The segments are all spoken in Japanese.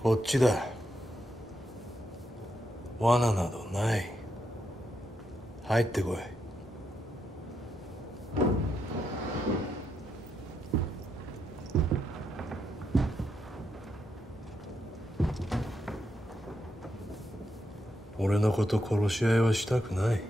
こっちだ。罠などない。入ってこい。俺のこと殺し合いはしたくない。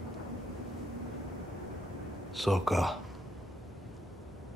そうか。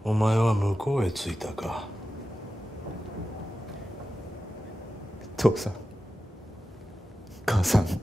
お前は向こうへ着いたか。父さん。母さん。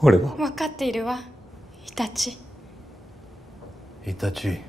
俺は。分かっているわ。イタチ。イタチ。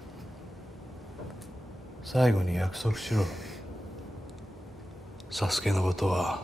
最後に約束しろ。サスケのことは。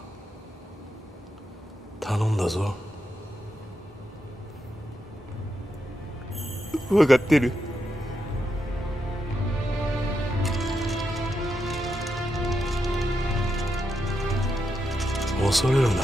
頼んだぞ。分かってる恐れるな。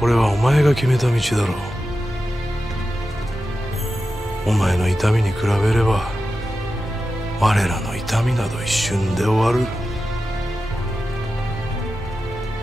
これはお前が決めた道だろう。お前の痛みに比べれば我らの痛みなど一瞬で終わる。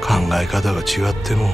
考え方が違っても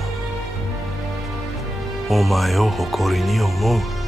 お前を誇りに思う。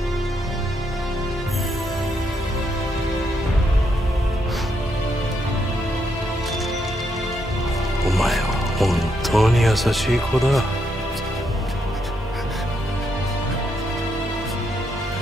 本当に優しい子だ。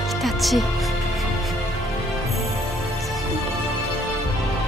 日立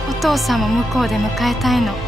お父さんも向こうで迎えたいの。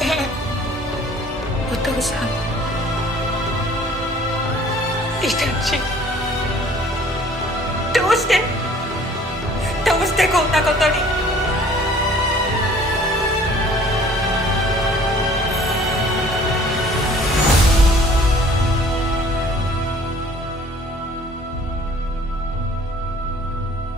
お母さんお父さん。イタチどうして？どうしてこんなことに？